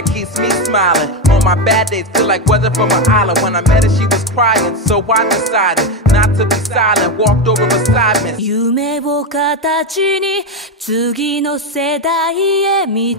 that keeps me smiling. On my bad days, feel like weather from an island. When I met her, she was crying, so I decided not to be silent. Walked over beside me. 夢を形に次の世代へ道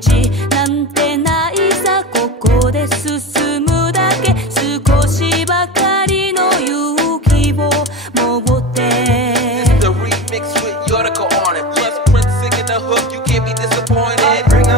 なんてないさここで進むだけ少しばかりの勇気をもって It's the remix with Yoriko on it Plus Prince singing the hook You can't be disappointed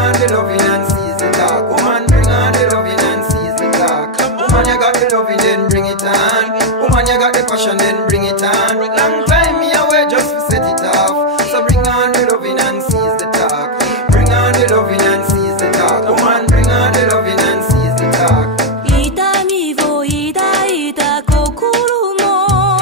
then bring it on. Woman, you got the passion, then bring it on. Long time me away just to set it off. So bring on the loving and seize the talk. Bring on the loving and seize the talk. Woman, bring on the loving and seize the talk. 痛みを抱いた心も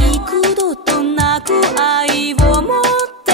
幾度となく愛を持って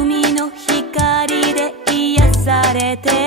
海の光で癒されて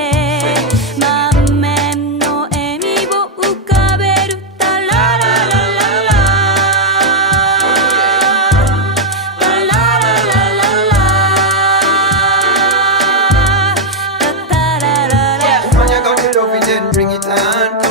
bring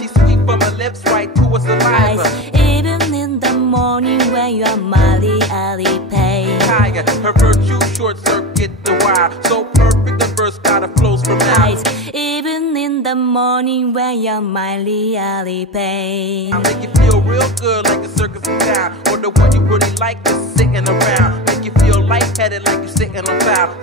She's sweet from her lips right to her saliva. eyes Even in the morning when you are Mali Ali Pay Tiger, her virtue short circuit the wire. So perfect, the verse got her flows from eyes. Even in the morning when you're Miley Ali Pay I make you feel real good like the circus in town. Or the one you really like is sitting around. Make you feel lightheaded like you're sitting on cloud.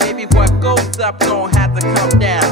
Maybe what goes up don't have to come down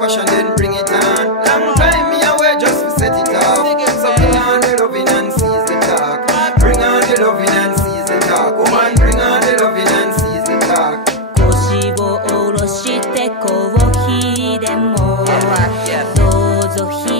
passion, then bring it on. Long time me away just to set it off. So bring on the loving and seize the talk. Bring on the loving and seize the talk. Woman, bring on the loving and seize the talk. 腰を下ろしてコーヒーでも Alright, yes. どうぞ火をかざす木の下